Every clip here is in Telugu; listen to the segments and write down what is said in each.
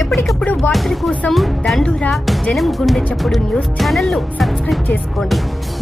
ఎప్పటికప్పుడు వార్తల కోసం దండూరా జనం గుండె చప్పుడు న్యూస్ ఛానల్ను సబ్స్క్రైబ్ చేసుకోండి.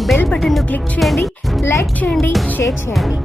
బెల్ బటన్ను క్లిక్ చేయండి లైక్ చేయండి షేర్ చేయండి.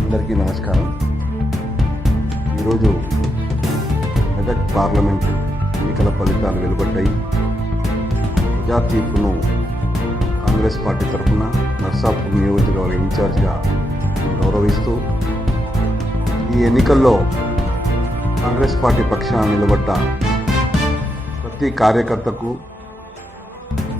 అందరికీ నమస్కారం. ఈరోజు మెదక్ పార్లమెంట్ ఎన్నికల ఫలితాలు వెలువడ్డాయి. ప్రజా తీర్పును కాంగ్రెస్ పార్టీ తరఫున నర్సాపూర్ నియోజకవర్గ ఇన్ఛార్జిగా గౌరవిస్తూ ఈ ఎన్నికల్లో కాంగ్రెస్ పార్టీ పక్షాన నిలబడ్డ ప్రతి కార్యకర్తకు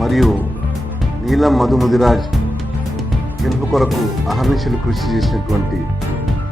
మరియు నీలం మధుముదిరాజ్ గెలుపు కొరకు అహర్నిశలు కృషి చేసినటువంటి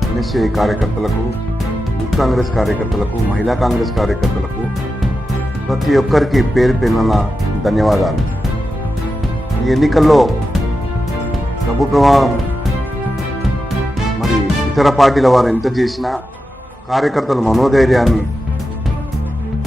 ఎన్ఎస్ఏ కార్యకర్తలకు యూత్ కాంగ్రెస్ కార్యకర్తలకు మహిళా కాంగ్రెస్ కార్యకర్తలకు ప్రతి ఒక్కరికి పేరు పేరున ధన్యవాదాలు. ఈ ఎన్నికల్లో ప్రభు ప్రభావం మరి ఇతర పార్టీల వారు ఎంత చేసినా కార్యకర్తల మనోధైర్యాన్ని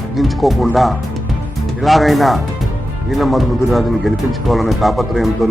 తగ్గించుకోకుండా ఎలాగైనా నీలం మధుముదురాజుని గెలిపించుకోవాలనే తాపత్రయంతో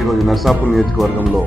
ఈరోజు నర్సాపూర్ నియోజకవర్గంలో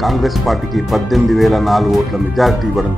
కాంగ్రెస్ పార్టీకి పద్దెనిమిది వేల నాలుగు ఓట్ల మెజారిటీ ఇవ్వడం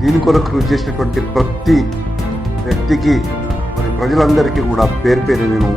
దీని కొరకు కృషి చేసినటువంటి ప్రతి వ్యక్తికి ప్రజలందరికీ కూడా పేరు పేరు నేను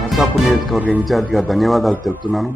నర్సాపూర్ నియోజకవర్గ ఇన్ఛార్జిగా ధన్యవాదాలు తెలుపుతున్నాను.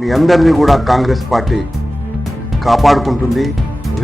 మీ అందరినీ కూడా కాంగ్రెస్ పార్టీ కాపాడుకుంటుంది.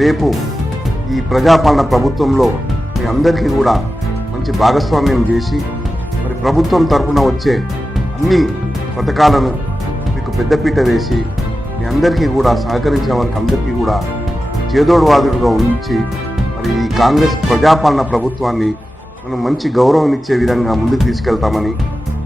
రేపు ఈ ప్రజాపాలన ప్రభుత్వంలో మీ అందరికీ కూడా మంచి భాగస్వామ్యం చేసి మరి ప్రభుత్వం తరఫున వచ్చే అన్ని పథకాలను మీకు పెద్దపీట వేసి మీ అందరికీ కూడా సహకరించిన వారికి అందరికీ కూడా చేదోడువాదుడుగా ఉంచి మరి ఈ కాంగ్రెస్ ప్రజాపాలన ప్రభుత్వాన్ని మనం మంచి గౌరవం ఇచ్చే విధంగా ముందుకు తీసుకెళ్తామని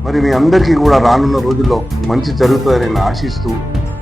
మరి మీ అందరికీ కూడా రానున్న రోజుల్లో మంచి జరుగుతుందని నేను ఆశిస్తూ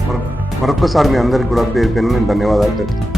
మరొ- మరొక్కసారి మీ అందరికీ కూడా పేరు పేరు ధన్యవాదాలు తెలుపుతున్నాను